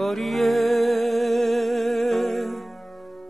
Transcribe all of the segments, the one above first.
거리에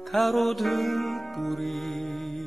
가로등 불이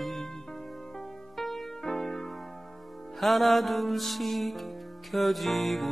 하나 둘씩 켜지고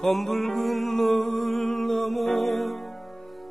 검붉은 물 넘어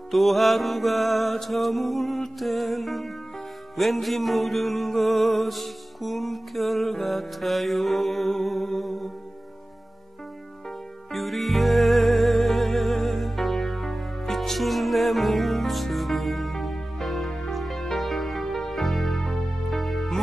또 하루가 저물 땐 왠지 모든 것이 꿈결 같아요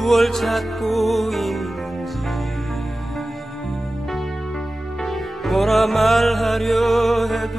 무얼 찾고 있는지. 뭐라 말하려 해도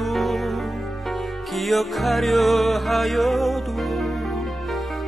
기억하려 하여도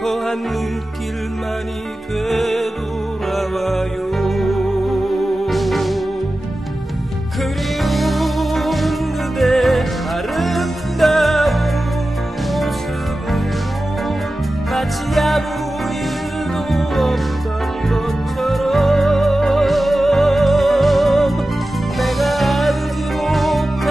허한 눈길만이 되돌아와요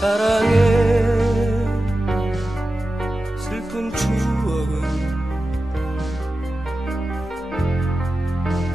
사랑의 슬픈 추억은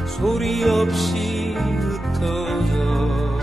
소리 없이 흩어져.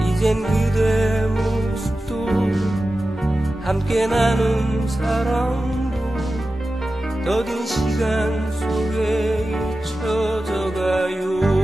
이젠 그대 모습도 함께 나눈 사랑도 더딘 시간 속에 잊혀져 가요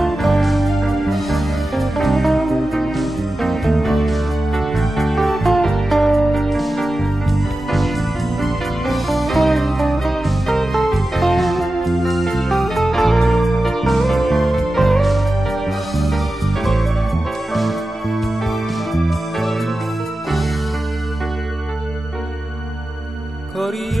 거리에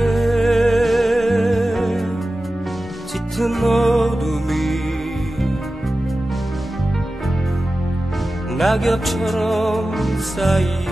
짙은 어둠이 낙엽처럼 쌓이고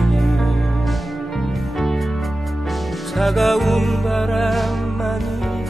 차가운 바람만이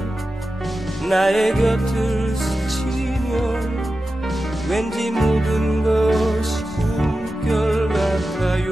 나의 곁을 스치면 왠지 모든 것이 꿈결 같아요.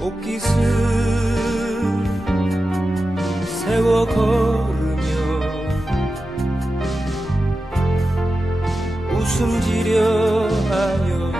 옷깃을 웃음 지려 하여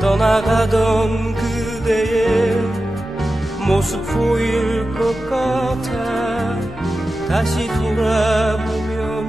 떠나가던 그대의 모습 보일 것 같아 다시 돌아보며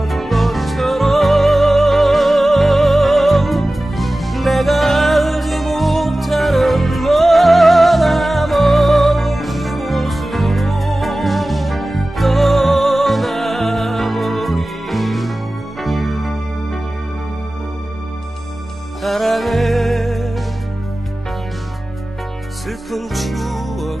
슬픈 추억은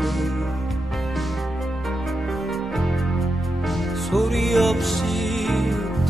소리 없이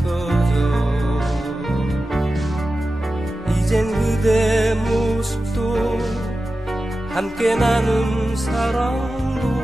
흩어져. 이젠 그대 모습도 함께 나눈 사랑도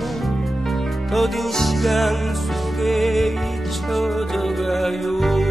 더딘 시간 속에 잊혀져 가요